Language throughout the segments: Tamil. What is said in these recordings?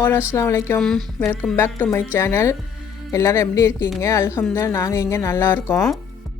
ஆல் அஸ்லாம் வலைக்கம் welcome back to my channel எல்லோரும் எப்படி இருக்கீங்க? அல்ஹம்துலில்லாஹ் நாங்கள் இங்கே நல்லா இருக்கோம்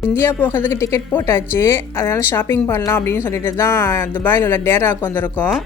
இந்தியா போகிறதுக்கு டிக்கெட் போட்டாச்சு. அதனால் ஷாப்பிங் பண்ணலாம் அப்படின்னு சொல்லிட்டு தான் துபாயில் உள்ள டேராவுக்கு வந்திருக்கோம்.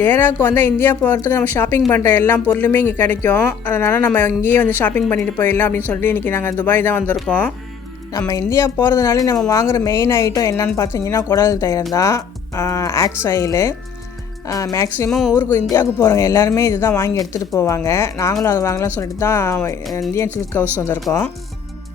டேராவுக்கு வந்தால் இந்தியா போகிறதுக்கு நம்ம ஷாப்பிங் பண்ணுற எல்லா பொருளுமே இங்கே கிடைக்கும். அதனால் நம்ம இங்கேயே வந்து ஷாப்பிங் பண்ணிட்டு போயிடலாம் அப்படின்னு சொல்லிட்டு இன்றைக்கி நாங்கள் துபாய் தான் வந்திருக்கோம். நம்ம இந்தியா போகிறதுனாலே நம்ம வாங்குகிற மெயின் ஐட்டம் என்னன்னு பார்த்தீங்கன்னா குடல் தயிர் தான். ஆக்ஸ் ஆயிலு மேக்ஸிமம் ஊருக்கு இந்தியாவுக்கு போகிறவங்க எல்லாருமே இது தான் வாங்கி எடுத்துகிட்டு போவாங்க. நாங்களும் அது வாங்கலாம் சொல்லிட்டு தான் இந்தியன் சில்க் ஹவுஸ் வந்திருக்கோம்.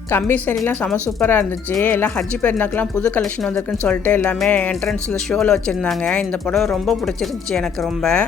கம்பி சரிலாம் செம சூப்பராக இருந்துச்சு. எல்லாம் ஹஜ்ஜி பெருந்தாக்கெலாம் புது கலெக்ஷன் வந்திருக்குன்னு சொல்லிட்டு எல்லாமே என்ட்ரன்ஸில் ஷோவில் வச்சுருந்தாங்க. இந்த புடவை ரொம்ப பிடிச்சிருந்துச்சி எனக்கு ரொம்ப.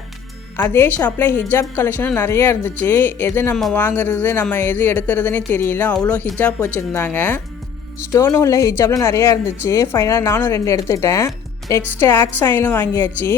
அதே ஷாப்பில் ஹிஜாப் கலெக்ஷனும் நிறையா இருந்துச்சு. எது நம்ம வாங்குறது நம்ம எது எடுக்கிறதுனே தெரியல. அவ்வளோ ஹிஜாப் வச்சுருந்தாங்க. ஸ்டோனும் உள்ள ஹிஜாப்லாம் நிறையா இருந்துச்சு. ஃபைனலாக நானும் ரெண்டு எடுத்துட்டேன். நெக்ஸ்ட்டு ஆக்ஸாயிலும் வாங்கியாச்சு.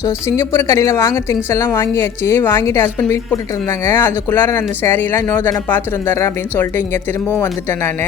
ஸோ சிங்கப்பூர் கடையில் வாங்க திங்ஸ் எல்லாம் வாங்கியாச்சு. வாங்கிட்டு ஹஸ்பண்ட் வீட் போட்டுட்டு இருந்தாங்க. அதுக்குள்ளார நான் அந்த சேரீலாம் இன்னொரு தானே பார்த்துட்டு வந்துடுறேன் அப்படின்னு சொல்லிட்டு இங்கே திரும்பவும் வந்துட்டேன் நான்.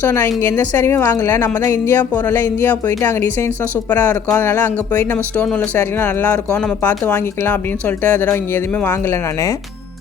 ஸோ நான் இங்கே எந்த சேரீயுமே வாங்கலை. நம்ம தான் இந்தியா போகிறோம்ல இந்தியா போயிட்டு அங்கே டிசைன்ஸ்லாம் சூப்பராக இருக்கும். அதனால் அங்கே போயிட்டு நம்ம ஸ்டோன் உள்ள சேரீலாம் நல்லாயிருக்கும் நம்ம பார்த்து வாங்கிக்கலாம் அப்படின்னு சொல்லிட்டு அதோட இங்கே எதுவுமே வாங்கலை நான்.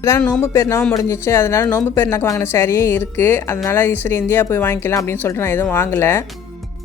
அதான் நோம்பு பேர்னாவும் முடிஞ்சிச்சு. அதனால் நோம்பு பேர்னாக்கு வாங்கின சேரீயே இருக்குது அதனால் சரி இந்தியா போய் வாங்கிக்கலாம் அப்படின்னு சொல்லிட்டு நான் எதுவும் வாங்கலை.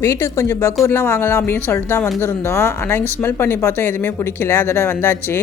வீட்டுக்கு கொஞ்சம் பக்கூர்லாம் வாங்கலாம் அப்படின்னு சொல்லிட்டு தான் வந்திருந்தோம். ஆனால் இங்கே ஸ்மெல் பண்ணி பார்த்தோம் எதுவுமே பிடிக்கல. அதோட வந்தாச்சு.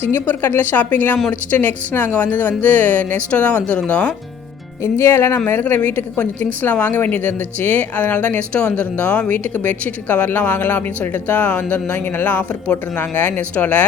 சிங்கப்பூர் கடையில் ஷாப்பிங்லாம் முடிச்சுட்டு நெக்ஸ்ட் நாங்கள் வந்தது வந்து நெஸ்டோ தான் வந்திருந்தோம். இந்தியாவில் நம்ம இருக்கிற வீட்டுக்கு கொஞ்சம் திங்ஸ்லாம் வாங்க வேண்டியது இருந்துச்சு. அதனால தான் நெஸ்டோ வந்திருந்தோம். வீட்டுக்கு பெட்ஷீட் கவர்லாம் வாங்கலாம் அப்படின்னு சொல்லிட்டு தான் வந்திருந்தோம். இங்கே நல்லா ஆஃபர் போட்டிருந்தாங்க நெஸ்டோவில்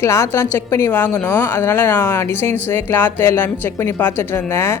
கிளாத்லாம் செக் பண்ணி வாங்கணும். அதனால் நான் டிசைன்ஸு கிளாத்து எல்லாமே செக் பண்ணி பார்த்துட்டு இருந்தேன்.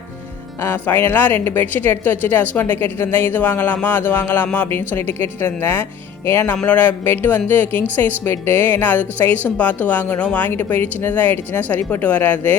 ஃபைனலாக ரெண்டு பெட்ஷீட் எடுத்து வச்சுட்டு ஹஸ்பண்டை கேட்டுட்டு இருந்தேன். இது வாங்கலாமா அது வாங்கலாமா அப்படின்னு சொல்லிட்டு கேட்டுட்டு இருந்தேன். ஏன்னா நம்மளோட பெட்டு வந்து கிங் சைஸ் பெட்டு ஏன்னா அதுக்கு சைஸும் பார்த்து வாங்கணும். வாங்கிட்டு போயிட்டு சின்னதாக ஆகிடுச்சுன்னா சரிப்பட்டு வராது.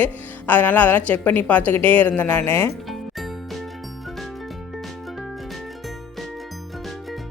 அதனால் அதெல்லாம் செக் பண்ணி பார்த்துக்கிட்டே இருந்தேன் நான்.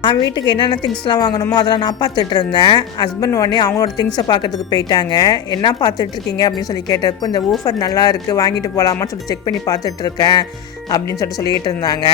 நான் வீட்டுக்கு என்னென்ன திங்ஸ்லாம் வாங்கணுமோ அதெல்லாம் நான் பார்த்துட்டு இருந்தேன் ஹஸ்பண்ட் உடனே அவங்களோட திங்ஸை பார்க்கறதுக்கு போயிட்டாங்க. என்ன பார்த்துட்டு இருக்கீங்க அப்படின்னு சொல்லி கேட்டப்போ இந்த ஊஃபர் நல்லா இருக்குது வாங்கிட்டு போகலாமான்னு சொல்லி செக் பண்ணி பார்த்துட்ருக்கேன் அப்படின்னு சொல்லிட்டு சொல்லிட்டு இருந்தாங்க.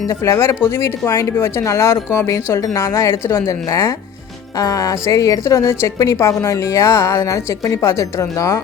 இந்த ஃப்ளவரை புது வீட்டுக்கு வாங்கிட்டு போய் வச்சா நல்லாயிருக்கும் அப்படின்னு சொல்லிட்டு நான் தான் எடுத்துகிட்டு வந்திருந்தேன். சரி எடுத்துகிட்டு வந்து செக் பண்ணி பார்க்கணும் இல்லையா? அதனால் செக் பண்ணி பார்த்துட்டு இருந்தோம்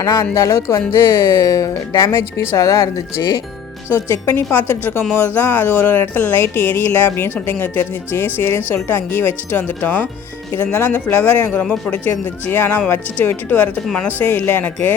ஆனால் அந்த அளவுக்கு வந்து டேமேஜ் பீஸாக தான் இருந்துச்சு. ஸோ செக் பண்ணி பார்த்துட்ருக்கும் போது தான் அது ஒரு இடத்துல லைட் எரியல அப்படின்னு சொல்லிட்டு எங்களுக்கு தெரிஞ்சிச்சு. சரின்னு சொல்லிட்டு அங்கேயே வச்சுட்டு வந்துட்டோம். இருந்தாலும் அந்த ஃப்ளவர் எனக்கு ரொம்ப பிடிச்சிருந்துச்சு. ஆனால் வச்சுட்டு விட்டுட்டு வரதுக்கு மனசே இல்லை எனக்கு.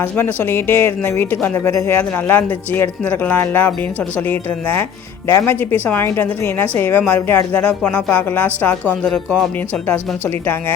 ஹஸ்பண்டை சொல்லிக்கிட்டே இருந்தேன் வீட்டுக்கு வந்த பிறகு. அது நல்லா இருந்துச்சு எடுத்துருக்கலாம் இல்லை அப்படின்னு சொல்லிட்டு சொல்லிகிட்டு இருந்தேன். டேமேஜ் பீஸை வாங்கிட்டு வந்துட்டு நீ என்ன செய்வேன் மறுபடியும் அடுத்த தடவை போனால் பார்க்கலாம் ஸ்டாக் வந்திருக்கும் அப்படின்னு சொல்லிட்டு ஹஸ்பண்ட் சொல்லிட்டாங்க.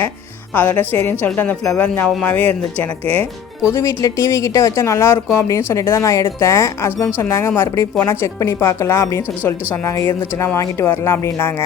அதோட சரின்னு சொல்லிட்டு அந்த ஃப்ளவர் ஞாபகமாகவே இருந்துச்சு எனக்கு. புது வீட்டில் டிவி கிட்டே வச்சா நல்லாயிருக்கும் அப்படின்னு சொல்லிட்டு தான் நான் எடுத்தேன். ஹஸ்பண்ட் சொன்னாங்க மறுபடியும் போனால் செக் பண்ணி பார்க்கலாம் அப்படின்னு சொல்லி சொல்லிட்டு சொன்னாங்க. இருந்துச்சுன்னா வாங்கிட்டு வரலாம் அப்படின்னாங்க.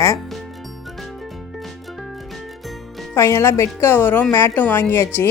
ஃபைனலாக பெட் கவரும் மேட்டும் வாங்கியாச்சு.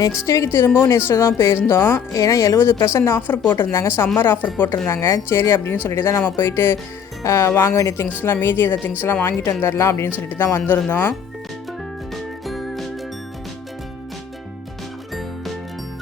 நெக்ஸ்ட் வீக் திரும்பவும் நெக்ஸ்ட்டு தான் போயிருந்தோம். ஏன்னா எழுபது பர்சன்ட் ஆஃபர் போட்டிருந்தாங்க சம்மர் ஆஃபர் போட்டிருந்தாங்க. சரி அப்படின்னு சொல்லிட்டு தான் நம்ம போயிட்டு வாங்க வேண்டிய திங்ஸ்லாம் மீதி இருந்த திங்ஸ்லாம் வாங்கிட்டு வந்துடலாம் அப்படின்னு சொல்லிட்டு தான் வந்திருந்தோம்.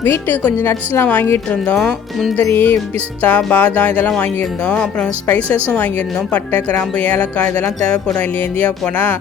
வீட்டுக்கு கொஞ்சம் நட்ஸ்லாம் வாங்கிட்டு இருந்தோம் முந்திரி பிஸ்தா பாதாம் இதெல்லாம் வாங்கியிருந்தோம். அப்புறம் ஸ்பைசஸும் வாங்கியிருந்தோம். பட்டை கிராம்பு ஏலக்காய் இதெல்லாம் தேவைப்படும் இல்லையா? இந்தியா போனால்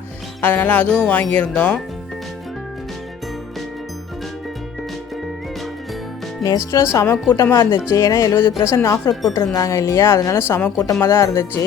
அதனால் அதுவும் வாங்கியிருந்தோம். நெக்ஸ்ட்டும் செம கூட்டமாக இருந்துச்சு. ஏன்னா எழுபது பர்சன்ட் ஆஃபர் போட்டிருந்தாங்க இல்லையா? அதனால் செம கூட்டமாக தான் இருந்துச்சு.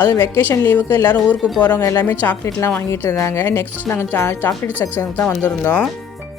அதுவும் வெக்கேஷன் லீவுக்கு எல்லோரும் ஊருக்கு போகிறவங்க எல்லாமே சாக்லேட்லாம் வாங்கிட்டு இருந்தாங்க. நெக்ஸ்ட் நாங்கள் சா சாக்லேட் செக்ஷனுக்கு தான் வந்திருந்தோம்.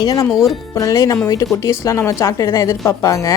இதே நம்ம ஊருக்கு போனாலே நம்ம வீட்டு குட்டீஸ்லாம் நம்ம சாக்லேட் தான் எதிர்பார்ப்பாங்க.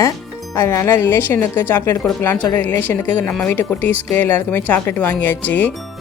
அதனால் ரிலேஷனுக்கு சாக்லேட் கொடுக்கலான்னு சொல்லிட்டு ரிலேஷனுக்கு நம்ம வீட்டு குட்டீஸ்க்கு எல்லாருக்குமே சாக்லேட் வாங்கியாச்சு.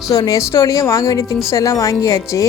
ஸோ நெக்ஸ்டோலையும் வாங்க வேண்டிய திங்ஸ் எல்லாம் வாங்கியாச்சு.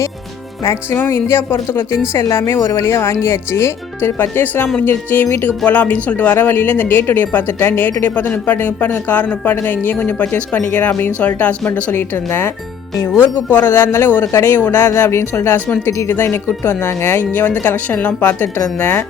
மேக்ஸிமம் இந்தியா போகிறதுக்குள்ள திங்ஸ் எல்லாமே ஒரு வழியாக வாங்கியாச்சு. சரி பர்ச்சேஸ்லாம் முடிஞ்சிருச்சு வீட்டுக்கு போகலாம் அப்படின்னு சொல்லிட்டு வர வழியில் இந்த டேட்டுடைய பார்த்துட்டேன். டே டுடே பார்த்து நிப்பாட்டு நிப்பாடுங்க கார் நிப்பாடுங்க இங்கேயும் கொஞ்சம் பர்ச்சேஸ் பண்ணிக்கிறேன் அப்படின்னு சொல்லிட்டு ஹஸ்பண்ட்டை சொல்லிட்டு இருந்தேன். நீ ஊருக்கு போகிறதா இருந்தாலே ஒரு கடையை விடாத அப்படின்னு சொல்லிட்டு ஹஸ்பண்ட் திட்டிட்டு தான் என்னை கூப்பிட்டு வந்தாங்க. இங்கே வந்து கலெக்ஷன்லாம் பார்த்துட்டு இருந்தேன்.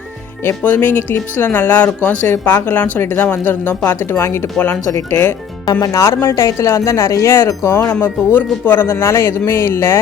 எப்போதுமே இங்கே கிளிப்ஸ்லாம் நல்லாயிருக்கும் சரி பார்க்கலான்னு சொல்லிட்டு தான் வந்திருந்தோம். பார்த்துட்டு வாங்கிட்டு போகலான்னு சொல்லிட்டு. நம்ம நார்மல் டயத்தில் வந்தால் நிறையா இருக்கும். நம்ம இப்போ ஊருக்கு போகிறதுனால எதுவுமே இல்லை.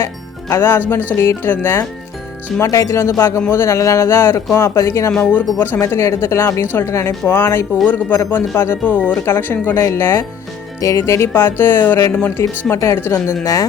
அதான் ஹஸ்பண்ட் சொல்லிகிட்டு இருந்தேன். சும்மா டயத்தில் வந்து பார்க்கும்போது நல்ல நல்லதாக இருக்கும். அப்போதைக்கு நம்ம ஊருக்கு போகிற சமயத்தில் எடுத்துக்கலாம் அப்படின்னு சொல்லிட்டு நினைப்போம். ஆனால் இப்போ ஊருக்கு போகிறப்போ வந்து பார்த்தப்போ ஒரு கலெக்ஷன் கூட இல்லை. தேடி தேடி பார்த்து ஒரு ரெண்டு மூணு கிளிப்ஸ் மட்டும் எடுத்துகிட்டு வந்திருந்தேன்.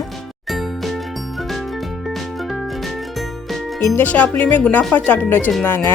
இந்த ஷாப்லேயுமே குனாஃபா சாக்லேட் வச்சுருந்தாங்க.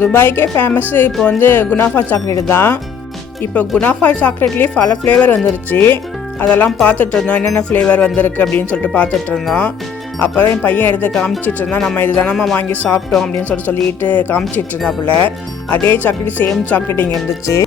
துபாய்க்கே ஃபேமஸ்ஸு இப்போ வந்து குனாஃபா சாக்லேட் தான். இப்போ குனாஃபா சாக்லேட்லேயே பல ஃப்ளேவர் வந்துருச்சு. அதெல்லாம் பார்த்துட்டு இருந்தோம் என்னென்ன ஃப்ளேவர் வந்திருக்கு அப்படின்னு சொல்லிட்டு பார்த்துட்டு இருந்தோம். அப்போ தான் என் பையன் எடுத்து காமிச்சிட்டு இருந்தான் நம்ம இது தானம்மா வாங்கி சாப்பிட்டோம் அப்படின்னு சொல்லிட்டு சொல்லிட்டு காமிச்சிட்டு இருந்தாப்புல. அதே சாக்லேட் சேம் சாக்லேட் இங்கே இருந்துச்சு.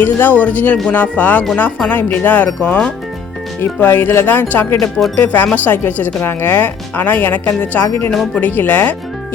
இதுதான் ஒரிஜினல் குனாஃபா குனாஃபானா இப்படி தான் இருக்கும். இப்போ இதில் தான் சாக்லேட்டை போட்டு ஃபேமஸ் ஆக்கி வச்சுருக்குறாங்க. ஆனால் எனக்கு அந்த சாக்லேட் என்னமோ பிடிக்கல.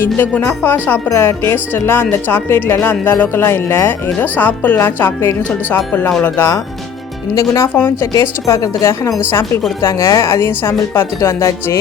இந்த குனாஃபா சாப்பிட்ற டேஸ்ட் எல்லாம் அந்த சாக்லேட்லலாம் அந்த அளவுக்குலாம் இல்லை. ஏதோ சாப்பிட்லாம் சாக்லேட்னு சொல்லிட்டு சாப்பிட்லாம் அவ்வளோதான் இந்த குனாஃபாவும் டேஸ்ட் பார்க்கறதுக்காக நமக்கு சாம்பிள் கொடுத்தாங்க. அதையும் சாம்பிள் பார்த்துட்டு வந்தாச்சு.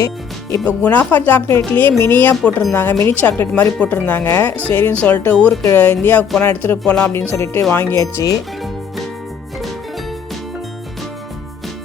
இப்போ குனாஃபா சாக்லேட்லேயே மினியாக போட்டிருந்தாங்க. மினி சாக்லேட் மாதிரி போட்டிருந்தாங்க. சரின்னு சொல்லிட்டு ஊருக்கு இந்தியாவுக்கு போனால் எடுத்துகிட்டு போகலாம் அப்படின்னு சொல்லிட்டு வாங்கியாச்சு.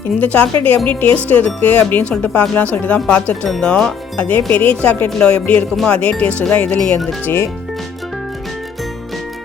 இந்த சாக்லேட் எப்படி டேஸ்ட் இருக்குது அப்படின்னு சொல்லிட்டு பார்க்கலாம் சொல்லிட்டு தான் பார்த்துட்டு இருந்தோம். அதே பெரிய சாக்லேட்டில் எப்படி இருக்குமோ அதே டேஸ்ட்டு தான் இதுலேயே இருந்துச்சு.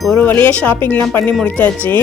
ஒரு வழியாக ஷாப்பிங்லாம் பண்ணி முடித்தாச்சு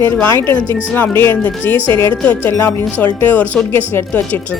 சரி வாங்கிட்டு வந்த திங்ஸ்லாம் அப்படியே இருந்துச்சு. சரி எடுத்து வச்சிடலாம் அப்படின்னு சொல்லிட்டு ஒரு சூட் கேஸில் எடுத்து வச்சிட்டு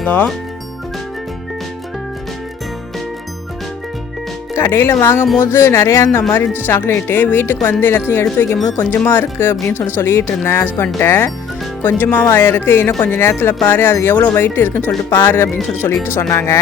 கடையில் வாங்கும் போது நிறையா அந்த மாதிரி இருந்துச்சு சாக்லேட்டு. வீட்டுக்கு வந்து எல்லாத்தையும் எடுத்து வைக்கும்போது கொஞ்சமாக இருக்குது அப்படின்னு சொல்லி சொல்லிட்டு இருந்தேன் ஹஸ்பண்ட்டை. கொஞ்சமாக இருக்குது இன்னும் கொஞ்சம் நேரத்தில் பாரு அது எவ்வளோ வெயிட் இருக்குன்னு சொல்லிட்டு பாரு அப்படின்னு சொல்லி சொல்லிட்டு சொன்னாங்க.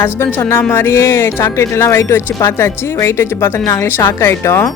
ஹஸ்பண்ட் சொன்ன மாதிரியே சாக்லேட் எல்லாம் வெயிட் வச்சு பார்த்தாச்சு. வெயிட் வச்சு பார்த்தா நாங்களே ஷாக் ஆகிட்டோம்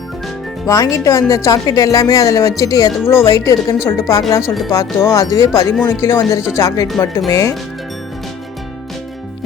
வாங்கிட்டு வந்த சாக்லேட் எல்லாமே அதில் வச்சுட்டு எவ்வளோ வெயிட் இருக்குன்னு சொல்லிட்டு பார்க்கலாம்னு சொல்லிட்டு பார்த்தோம். அதுவே பதிமூணு கிலோ வந்துருச்சு சாக்லேட் மட்டுமே.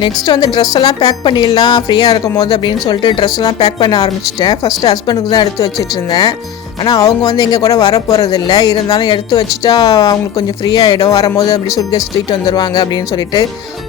நெக்ஸ்ட் வந்து ட்ரெஸ் எல்லாம் பேக் பண்ணிடலாம் ஃப்ரீயாக இருக்கும் போது அப்படின்னு சொல்லிட்டு ட்ரெஸ் எல்லாம் பேக் பண்ண ஆரம்பிச்சிட்டேன். ஃபஸ்ட்டு ஹஸ்பண்டுக்கு தான் எடுத்து வச்சுட்டு இருந்தேன். ஆனால் அவங்க வந்து எங்கள் கூட வர போகிறதில்ல இருந்தாலும் எடுத்து வச்சுட்டா அவங்களுக்கு கொஞ்சம் ஃப்ரீயாகிடும் வரும்போது அப்படி சுட்கேஸ் தூக்கிட்டு வந்துடுவாங்க அப்படின்னு சொல்லிட்டு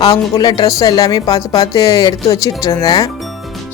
அவங்களுக்குள்ள ட்ரெஸ் எல்லாமே பார்த்து பார்த்து எடுத்து வச்சிட்டு இருந்தேன்.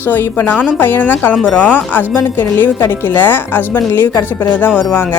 ஸோ இப்போ நானும் பையனை தான் கிளம்புறோம். ஹஸ்பண்டுக்கு லீவு கிடைக்கல. ஹஸ்பண்டுக்கு லீவு கிடைச்ச பிறகு தான் வருவாங்க.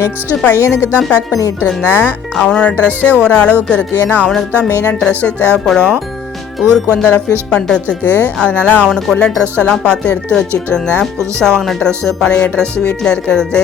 நெக்ஸ்ட்டு பையனுக்கு தான் பேக் பண்ணிகிட்டு இருந்தேன். அவனோட ட்ரெஸ்ஸே ஒரு அளவுக்கு இருக்குது ஏன்னா அவனுக்கு தான் மெயினாக ட்ரெஸ்ஸே தேவைப்படும். ஊருக்கு வந்து ரெஃப்யூஸ் பண்ணுறதுக்கு அதனால் அவனுக்கு உள்ள ட்ரெஸ் எல்லாம் பார்த்து எடுத்து வச்சுட்டு இருந்தேன். புதுசாக வாங்கின ட்ரெஸ்ஸு பழைய ட்ரெஸ்ஸு வீட்டில் இருக்கிறது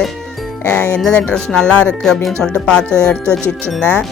எந்தெந்த ட்ரெஸ் நல்லா இருக்குது அப்படின்னு சொல்லிட்டு பார்த்து எடுத்து வச்சிட்டு இருந்தேன்.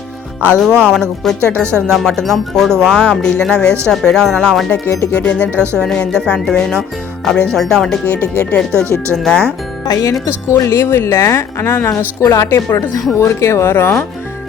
அதுவும் அவனுக்கு பிடிச்ச ட்ரெஸ் இருந்தால் மட்டும்தான் போடுவான். அப்படி இல்லைன்னா வேஸ்ட்டாக போயிடும். அதனால் அவன்கிட்ட கேட்டு கேட்டு எந்த ட்ரெஸ் வேணும் எந்த ஃபேண்ட் வேணும் அப்படின்னு சொல்லிட்டு அவன்கிட்ட கேட்டு கேட்டு எடுத்து வச்சிட்டு இருந்தேன். பையனுக்கு ஸ்கூல் லீவு இல்லை. ஆனால் நாங்கள் ஸ்கூல் ஆட்டையை போட்டு தான் ஊருக்கே வரோம்.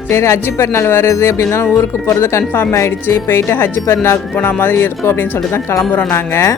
சரி ஹஜ்ஜி பெருநாள் வருது அப்படின்னாலும் ஊருக்கு போகிறது கன்ஃபார்ம் ஆகிடுச்சு போயிட்டு ஹஜ்ஜி பெருநாளுக்கு போன மாதிரி இருக்கும் அப்படின்னு சொல்லிட்டு தான் கிளம்புறோம் நாங்கள்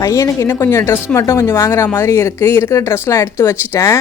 பையனுக்கு இன்னும் கொஞ்சம் ட்ரெஸ் மட்டும் கொஞ்சம் வாங்குற மாதிரி இருக்குது இருக்கிற ட்ரெஸ்லாம் எடுத்து வச்சுட்டேன்.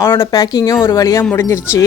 அவனோட பேக்கிங்கும் ஒரு வழியாக முடிஞ்சிருச்சு.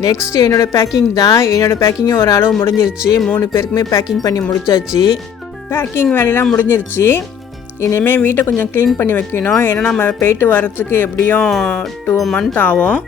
நெக்ஸ்ட் என்னோடய பேக்கிங் தான். என்னோடய பேக்கிங்கும் ஒரு அளவு முடிஞ்சிருச்சு. மூணு பேருக்குமே பேக்கிங் பண்ணி முடிச்சாச்சு. பேக்கிங் வேலையெல்லாம் முடிஞ்சிருச்சு. இனிமேல் வீட்டை கொஞ்சம் க்ளீன் பண்ணி வைக்கணும். ஏன்னா நம்ம போயிட்டு வரத்துக்கு எப்படியும் டூ மந்த் ஆகும்.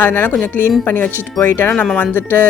அதனால் கொஞ்சம் க்ளீன் பண்ணி வச்சுட்டு போயிட்டோன்னா நம்ம வந்துட்டு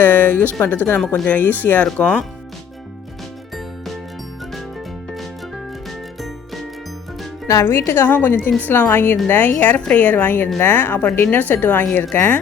யூஸ் பண்ணுறதுக்கு நம்ம கொஞ்சம் ஈஸியாக இருக்கும். நான் வீட்டுக்காக கொஞ்சம் திங்ஸ்லாம் வாங்கியிருந்தேன். ஏர் ஃப்ரையர் வாங்கியிருந்தேன். அப்புறம் டின்னர் செட்டு வாங்கியிருக்கேன்.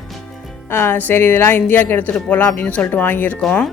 சரி இதெல்லாம் இந்தியாவுக்கு எடுத்துகிட்டு போகலாம் அப்படின்னு சொல்லிட்டு வாங்கியிருக்கோம்.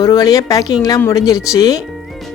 ஒரு வழியாக பேக்கிங்லாம் முடிஞ்சிருச்சு.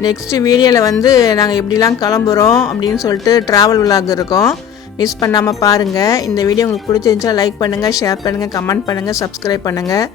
நெக்ஸ்ட்டு வீடியோவில் வந்து நாங்கள் எப்படிலாம் கிளம்புறோம் அப்படின்னு சொல்லிட்டு ட்ராவல் விலாக் இருக்கோம். மிஸ் பண்ணாமல் பாருங்கள் இந்த வீடியோ உங்களுக்கு பிடிச்சிருந்துச்சா லைக் பண்ணுங்கள் ஷேர் பண்ணுங்கள் கமெண்ட் பண்ணுங்கள் சப்ஸ்கிரைப் பண்ணுங்கள்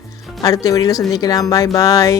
அடுத்த வீடியோவில் சந்திக்கலாம். பாய் பாய்